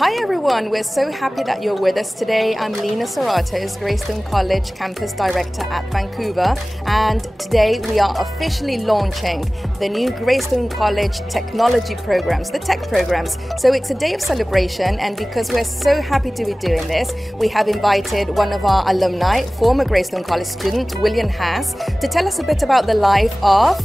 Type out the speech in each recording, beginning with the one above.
Hi everyone, we're so happy that you're with us today. I'm Lena Serratos, Greystone College Campus Director at Vancouver, and today we are officially launching the new Greystone College Technology programs, the tech programs. So it's a day of celebration, and because we're so happy to be doing this, we have invited one of our alumni, former Greystone College student, William Haas, to tell us a bit about the life of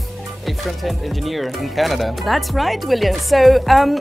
a front-end engineer in Canada. That's right, William. So, um,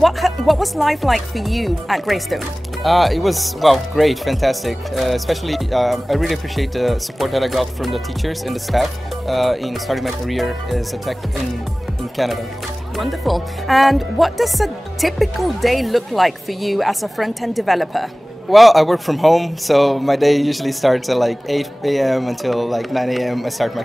what what was life like for you at Greystone? Uh, it was well, great, fantastic. Uh, especially, uh, I really appreciate the support that I got from the teachers and the staff uh, in starting my career as a tech in in Canada. Wonderful. And what does a typical day look like for you as a front-end developer? Well, I work from home, so my day usually starts at like 8 a.m. until like 9 a.m. I start my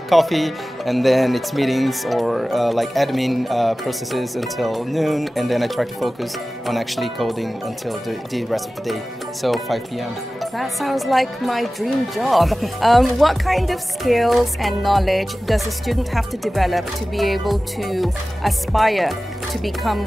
coffee, and then it's meetings or uh, like admin uh, processes until noon, and then I try to focus on actually coding until the, the rest of the day, so 5 p.m. That sounds like my dream job. um, what kind of skills and knowledge does a student have to develop to be able to aspire to become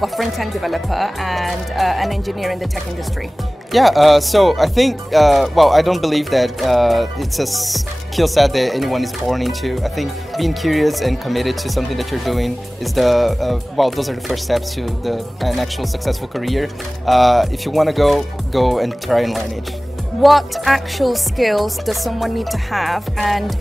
a front-end developer and uh, an engineer in the tech industry? Yeah, uh, so I think, uh, well, I don't believe that uh, it's a skill set that anyone is born into. I think being curious and committed to something that you're doing is the, uh, well, those are the first steps to the, an actual successful career. Uh, if you want to go, go and try and learn it. What actual skills does someone need to have and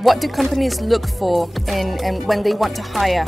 what do companies look for in, in when they want to hire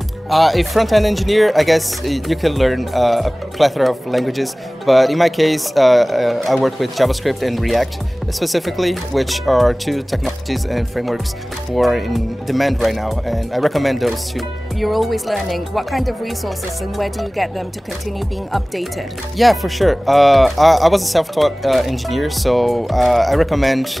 uh, a front-end engineer, I guess you can learn uh, a plethora of languages, but in my case, uh, uh I work with JavaScript and React specifically, which are two technologies and frameworks who are in demand right now, and I recommend those two. You're always learning. What kind of resources and where do you get them to continue being updated? Yeah, for sure. Uh, I, I, was a self-taught uh, engineer, so I recommend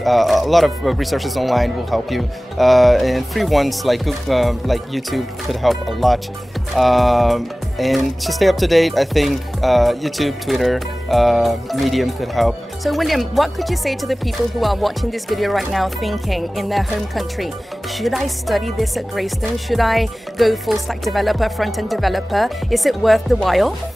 a lot of resources online will help you, and free ones like Google, like YouTube could help a lot um, and to stay up to date, I think uh, YouTube, Twitter, uh, Medium could help. So, William, what could you say to the people who are watching this video right now thinking in their home country, should I study this at Greystone? Should I go full stack developer, front end developer? Is it worth the while?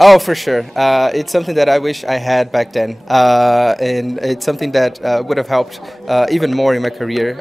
Oh, for sure. Uh, it's something that I wish I had back then. Uh, and it's something that uh, would have helped uh, even more in my career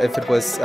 if it was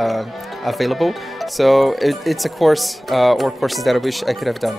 available. So it, it's a course uh, or courses that I wish I could have done.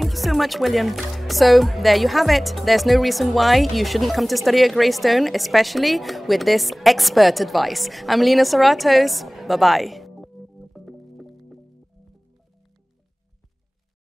Thank you so much, William. So there you have it. There's no reason why you shouldn't come to study at Greystone, especially with this expert advice. I'm Lena Serratos. Bye bye.